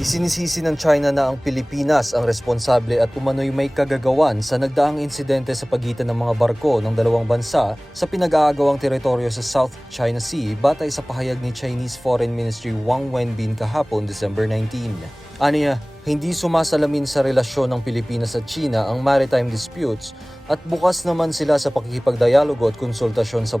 Isinisisi ng China na ang Pilipinas ang responsable at umano'y may kagagawan sa nagdaang insidente sa pagitan ng mga barko ng dalawang bansa sa pinag-aagawang teritoryo sa South China Sea batay sa pahayag ni Chinese Foreign Ministry Wang Wenbin kahapon December 19. Aniya, hindi sumasalamin sa relasyon ng Pilipinas at China ang maritime disputes at bukas naman sila sa pakikipagdialogo at konsultasyon sa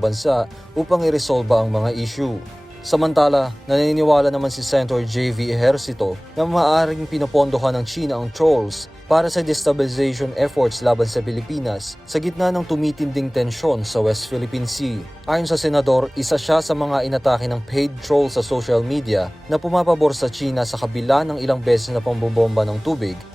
bansa upang iresolba ang mga issue. Samantala, naniniwala naman si Senator J.V. Ejercito na maaaring pinopondohan ng China ang trolls para sa destabilization efforts laban sa Pilipinas sa gitna ng tumitinding tensyon sa West Philippine Sea. Ayon sa senador, isa siya sa mga inatake ng paid trolls sa social media na pumapabor sa China sa kabila ng ilang beses na pambobomba ng tubig,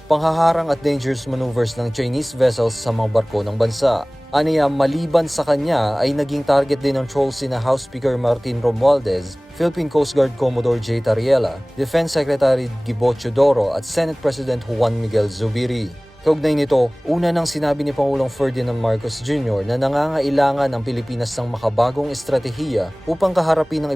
panghaharang at dangerous maneuvers ng Chinese vessels sa mga barko ng bansa. Aniya, maliban sa kanya ay naging target din ng trolls sina House Speaker Martin Romualdez, Philippine Coast Guard Commodore J. Tariela, Defense Secretary Gibo Chodoro at Senate President Juan Miguel Zubiri. Kaugnay nito, una nang sinabi ni Pangulong Ferdinand Marcos Jr. na nangangailangan ang Pilipinas ng makabagong estratehiya upang kaharapin ang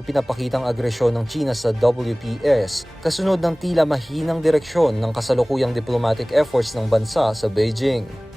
ipinapakitang agresyon ng China sa WPS, kasunod ng tila mahinang direksyon ng kasalukuyang diplomatic efforts ng bansa sa Beijing.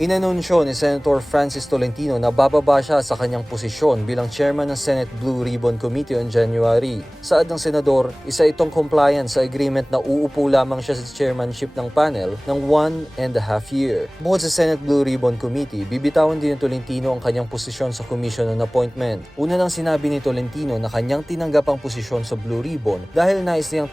Inanunsyo ni Senator Francis Tolentino na bababa siya sa kanyang posisyon bilang chairman ng Senate Blue Ribbon Committee on January. Saad ng senador, isa itong compliance sa agreement na uupo lamang siya sa chairmanship ng panel ng one and a half year. Bukod sa Senate Blue Ribbon Committee, bibitawan din ni Tolentino ang kanyang posisyon sa Commission on Appointment. Una nang sinabi ni Tolentino na kanyang tinanggap ang posisyon sa Blue Ribbon dahil nais niyang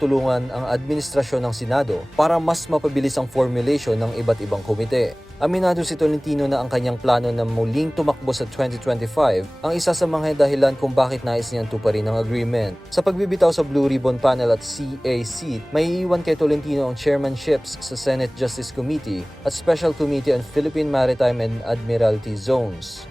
tulungan ang administrasyon ng Senado para mas mapabilis ang formulation ng iba't ibang komite. Aminado si Tolentino na ang kanyang plano na muling tumakbo sa 2025 ang isa sa mga dahilan kung bakit nais niyang tuparin ang agreement. Sa pagbibitaw sa Blue Ribbon Panel at CAC, may iiwan kay Tolentino ang chairmanships sa Senate Justice Committee at Special Committee on Philippine Maritime and Admiralty Zones.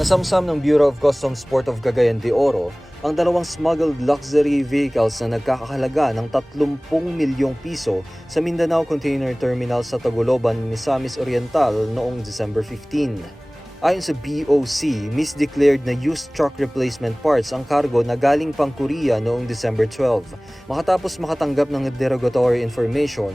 Nasamsam ng Bureau of Customs Port of Cagayan de Oro ang dalawang smuggled luxury vehicles na nagkakahalaga ng 30 milyong piso sa Mindanao Container Terminal sa Taguloban, Misamis Oriental noong December 15. Ayon sa BOC, misdeclared na used truck replacement parts ang cargo na galing pang Korea noong December 12. Makatapos makatanggap ng derogatory information,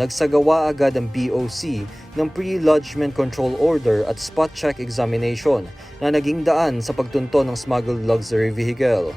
nagsagawa agad ang BOC ng pre-lodgement control order at spot check examination na naging daan sa pagtunto ng smuggled luxury vehicle.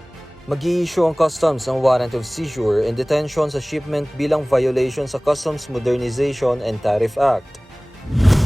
mag issue ang customs ng warrant of seizure and detention sa shipment bilang violation sa Customs Modernization and Tariff Act.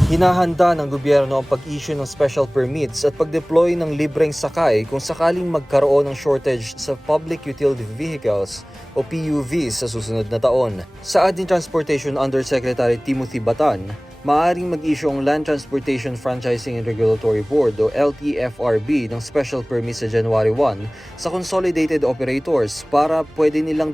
Hinahanda ng gobyerno ang pag-issue ng special permits at pag-deploy ng libreng sakay kung sakaling magkaroon ng shortage sa public utility vehicles o PUVs sa susunod na taon. Saad ni Transportation Undersecretary Timothy Batan, maaring mag-issue ang Land Transportation Franchising and Regulatory Board o LTFRB ng special permit sa January 1 sa consolidated operators para pwede nilang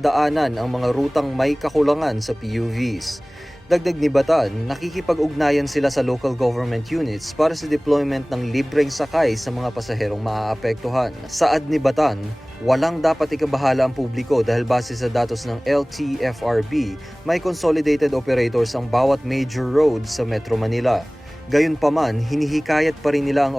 daanan ang mga rutang may kakulangan sa PUVs. Dagdag ni Batan, nakikipag-ugnayan sila sa local government units para sa deployment ng libreng sakay sa mga pasaherong maaapektuhan. Saad ni Batan, walang dapat ikabahala ang publiko dahil base sa datos ng LTFRB, may consolidated operators ang bawat major road sa Metro Manila. Gayunpaman, hinihikayat pa rin nila ang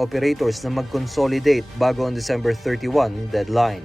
operators na mag-consolidate bago ang December 31 deadline.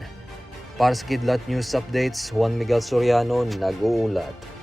Para sa Kidlat News Updates, Juan Miguel Soriano, nag-uulat.